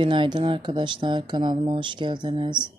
Günaydın arkadaşlar. Kanalıma hoş geldiniz.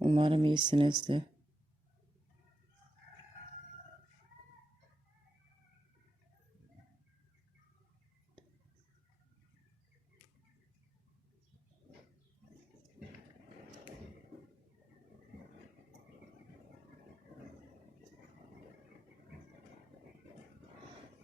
Umarım iyisinizdir.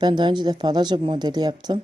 Ben daha önce defalarca bu modeli yaptım.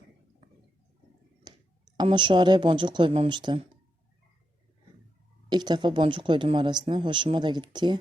Ama şu araya boncuk koymamıştım. İlk defa boncuk koydum arasına. Hoşuma da gitti.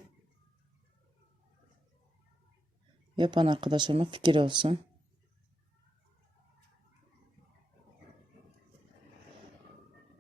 Yapan arkadaşlarıma fikir olsun.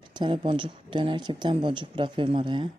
Bir tane boncuk dönerken bir tane boncuk bırakıyorum araya.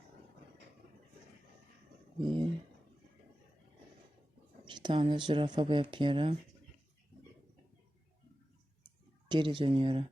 Bir, iki tane zürafa yapıyorum. Geri dönüyorum.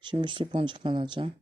Şimdi üçlü boncuk alacağım.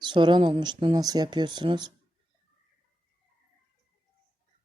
Soran olmuştu nasıl yapıyorsunuz?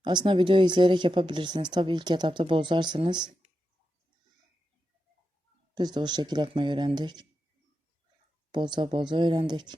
Aslında videoyu izleyerek yapabilirsiniz. Tabii ilk etapta bozarsınız. Biz de o şekil yapmayı öğrendik. Boza boza öğrendik.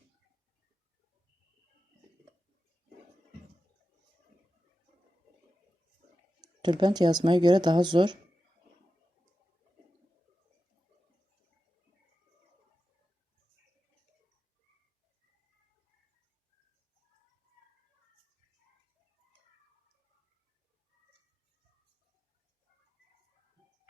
Tülbent yazmaya göre daha zor.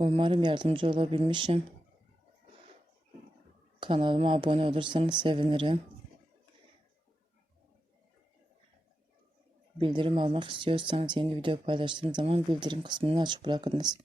Umarım yardımcı olabilmişim. Kanalıma abone olursanız sevinirim. Bildirim almak istiyorsanız yeni video paylaştığım zaman bildirim kısmını açık bırakınız.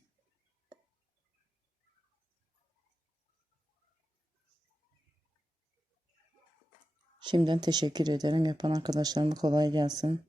Şimdiden teşekkür ederim. Yapan arkadaşlarıma kolay gelsin.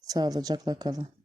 Sağlıcakla kalın.